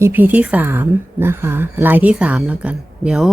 EP ที่สามนะคะลายที่สามแล้วกัน เดี๋ยว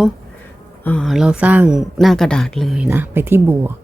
เเราสร้างหน้ากระดาษเลยนะ ไปที่บวก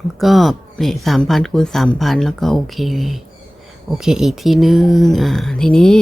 แล้วก็เนี่ยสามพันคูณสามพันแล้วก็โอเค โอเคอีกทีนึง อ่า ทีนี้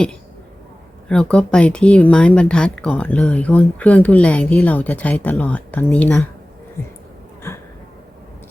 เราก็ไปที่ไม้บรรทัดก่อนเลยเครื่องเครื่องทุนแรงที่เราจะใช้ตลอดตอนนี้นะ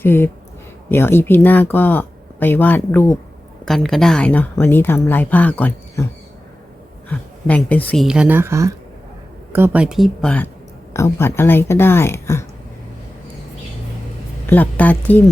คือเดี๋ยวอีพีหน้าก็ไปวาดรูปกันก็ได้เนาะวันนี้ทำลายผ้าก่อนเนาะ แบ่งเป็นสีแล้วนะคะ ก็ไปที่บัตร เอาบัตรอะไรก็ได้อะหลับตาจิ้ม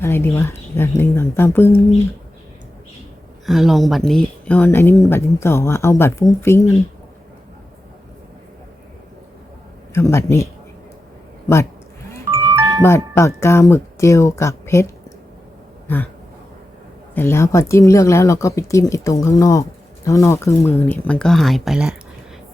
อะไรดีวะกันหนึ่งสองสามปึ้งอลองบัตรนี้อันนี้มันบัตรดินสออะเอาบัตรฟุ้งฟิ้งนั่นบัตรนี้ บัตร บัตรปากกาหมึกเจลกากเพชรนะเสร็จแล้วพอจิ้มเลือกแล้วเราก็ไปจิ้มไอ้ตรงข้างนอก ข้างนอกเครื่องมือเนี่ยมันก็หายไปแล้ว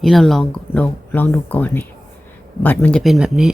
นี่เราลองดูลองดูก่อนนี่บัตรมันจะเป็นแบบนี้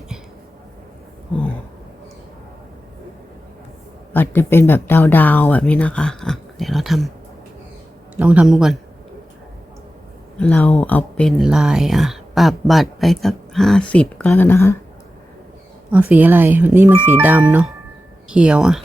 อ๋อบัตรจะเป็นแบบดาวๆแบบนี้นะคะอะเดี๋ยวเราทำลองทำดูก่อน เราเอาเป็นลายอะปรับบัตรไปสักห้าสิบก็แล้วกันนะคะ เอาสีอะไร นี่มันสีดำเนาะเขียวอะ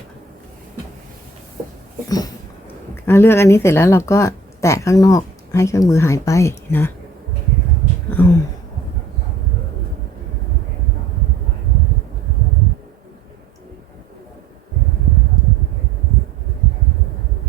เอเลือกอันนี้เสร็จแล้วเราก็ แตะข้างนอกให้เครื่องมือหายไปนะเอา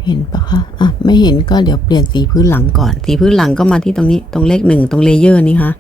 เห็นปะคะ อะ ไม่เห็นก็เดี๋ยวเปลี่ยนสีพื้นหลังก่อน สีพื้นหลังก็มาที่ตรงนี้ ตรงเลขหนึ่งตรงเลเยอร์นี้ค่ะ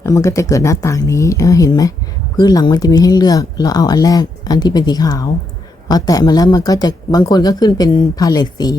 แล้วมันก็จะเกิดหน้าต่างนี้เเห็นไหม พื้นหลังมันจะมีให้เลือก เราเอาอันแรก อันที่เป็นสีขาว พอแตะมาแล้วมันก็จะ บางคนก็ขึ้นเป็นพาเลตสี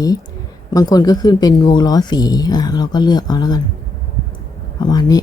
บางคนก็ขึ้นเป็นวงล้อสีอะเราก็เลือกเอาแล้วกัน ประมาณนี้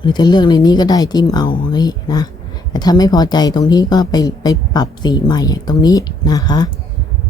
หรือจะเลือกในนี้ก็ได้จิ้มเอาเฮ้ยนะ แต่ถ้าไม่พอใจตรงที่ก็ไปไปปรับสีใหม่ตรงนี้นะคะ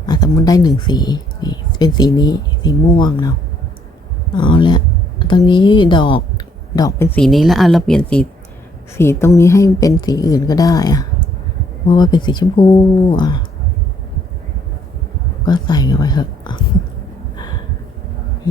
อะสมมติได้หนึ่งสีนี่เป็นสีนี้สีม่วงเนาะเอาละตรงนี้ดอกดอกเป็นสีนี้แล้วอะเราเปลี่ยนสีสีตรงนี้ให้เป็นสีอื่นก็ได้อะเพราะว่าเป็นสีชมพูอะก็ใส่กันไปเถอะ ว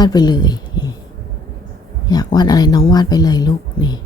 าดไปเลย อยากวาดอะไรน้องวาดไปเลยลูกนี่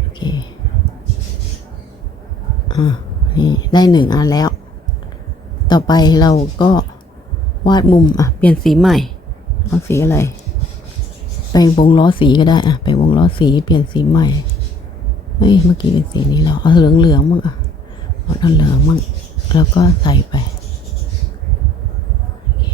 โอเคอ่านี่ได้หนึ่งอันแล้ว ต่อไปเราก็วาดมุมอะเปลี่ยนสีใหม่เอาสีอะไรไปวงล้อสีก็ได้อะไปวงล้อสีเปลี่ยนสีใหม่ เฮ้ยเมื่อกี้เป็นสีนี้แล้วเอาเหลืองเหลืองๆมั่งอะเอาเหลืองมั่งแล้วก็ใส่ไปโอเค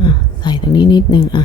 อะใส่ตรงนี้นิดนึงอะ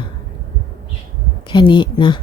แค่นี้นะ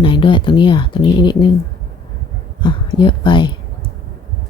ไหนด้วยตรงนี้อะตรงนี้นิดนึงอะเยอะไป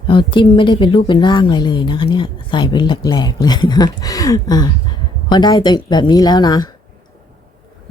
เราจิ้มไม่ได้เป็นรูปเป็นร่างอะไรเลยนะคะเนี่ยใส่เป็นแหลกๆเลยนะอ่าพอได้ตัวแบบนี้แล้วนะ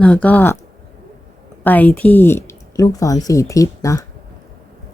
แล้วก็ไปที่ ลูกศรสี่ทิศนะ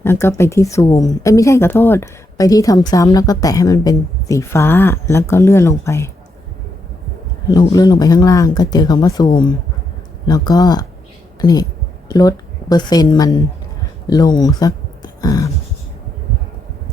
แล้วก็ไปที่ซูม เอ้ยไม่ใช่ขอโทษ ไปที่ทำซ้ำแล้วก็แตะให้มันเป็นสีฟ้า แล้วก็เลื่อนลงไป ลงเลื่อนลงไปข้างล่าง ก็เจอคำว่าซูม แล้วก็นี่ลดเปอร์เซ็นต์มันลงสัก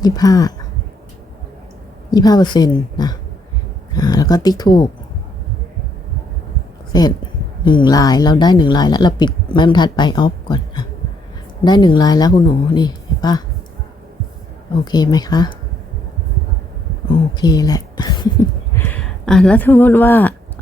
ยี่ห้ายี่ห้าเปอร์เซ็นต์นะแล้วก็ติ๊กถูก เสร็จ หนึ่งลายเราได้หนึ่งลายแล้ว เราปิดไม้บรรทัดไปออฟก่อนอะได้หนึ่งลายแล้วคุณหนูนี่เห็นปะโอเคไหมคะ โอเคแหละ อะแล้วสมมติว่า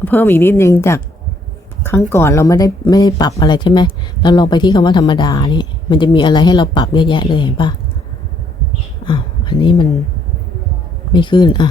เพิ่มอีกนิดนึงจากครั้งก่อนเราไม่ได้ไม่ได้ปรับอะไรใช่ไหมแล้วเราไปที่คำว่าธรรมดานี่ มันจะมีอะไรให้เราปรับเยอะแยะเลยเห็นปะอ้าวอันนี้มันไม่ขึ้นอะ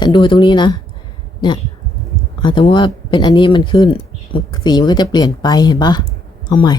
จะดูตรงนี้นะ เนี่ยอ่าสมมติว่าเป็นอันนี้มันขึ้น สีมันก็จะเปลี่ยนไปเห็นปะเอาใหม่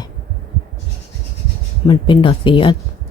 มันเป็นดอทสี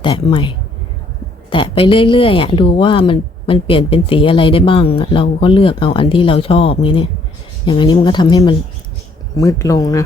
แตะใหม่ แตะไปเรื่อยๆอะดูว่ามันมันเปลี่ยนเป็นสีอะไรได้บ้าง เราก็เลือกเอาอันที่เราชอบงี้เนี่ย อย่างอันนี้มันก็ทำให้มันมืดลงนะ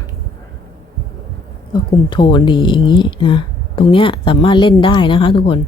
ก็คุมโทนดีอย่างนี้นะตรงเนี้ยสามารถเล่นได้นะคะ ทุกคน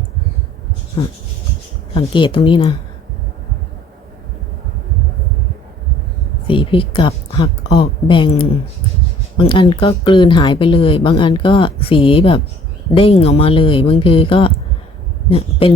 สังเกตตรงนี้นะ สีพิกกลับหักออกแบ่ง บางอันก็กลืนหายไปเลย บางอันก็สีแบบเด้งออกมาเลย บางทีก็เนี่ยเป็น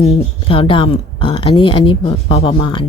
ขาวดำอ่าอันนี้อันนี้พอประมาณ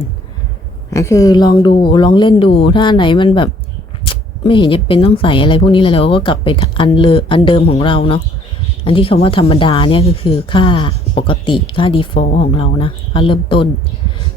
คือลองดูลองเล่นดูถ้าอันไหนมันแบบ ไม่เห็นจะเป็นต้องใส่อะไรพวกนี้เลยเราก็กลับไปอันเลออันเดิมของเราเนาะอันที่คำว่าธรรมดาเนี่ยก็คือค่าปกติค่า default ของเรานะค่าเริ่มต้น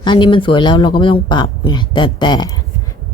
อันนี้มันสวยแล้วเราก็ไม่ต้องปรับไงแต่แต่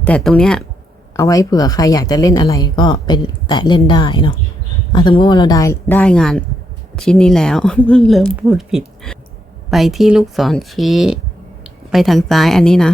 แต่ตรงเนี้ยเอาไว้เผื่อใครอยากจะเล่นอะไรก็เป็นแตะเล่นได้เนาะะสมมติว่าเราได้ได้งานชิ้นนี้แล้ว เริ่มพูดผิด ไปที่ลูกศรชี้ ไปทางซ้ายอันนี้นะ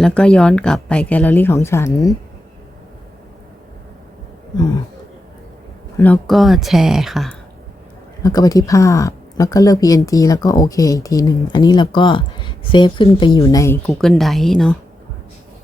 แล้วก็ย้อนกลับไปแกลเลอรี่ของฉันอืมแล้วก็แชร์ค่ะ แล้วก็ไปที่ภาพ แล้วก็เลือก PNG แล้วก็โอเคอีกทีหนึ่ง อันนี้เราก็เซฟขึ้นไปอยู่ใน Google Drive เนาะ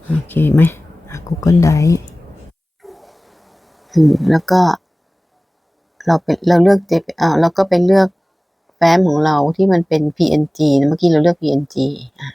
โอเคไหมอะ Google Drive แล้วก็ เราเป็นเราเลือกเจอ่าเราก็ไปเลือกแฟ้มของเราที่มันเป็น PNG นะเมื่อกี้เราเลือก PNG อะ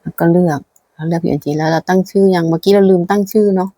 แล้วก็เลือกเราเลือก PNG แล้วเราตั้งชื่อยังเมื่อกี้เราลืมตั้งชื่อเนาะ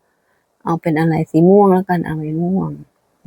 เอาเป็นอะไรสีม่วงแล้วกันเอาไว้ม่วง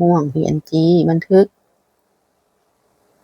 ม่วง PNG บันทึก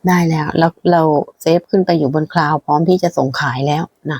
ได้แล้วแล้วเราเซฟขึ้นไปอยู่บนคลาวพร้อมที่จะส่งขายแล้วนะ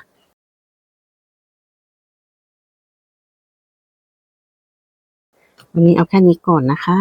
วันนี้เอาแค่นี้ก่อนนะคะ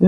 อื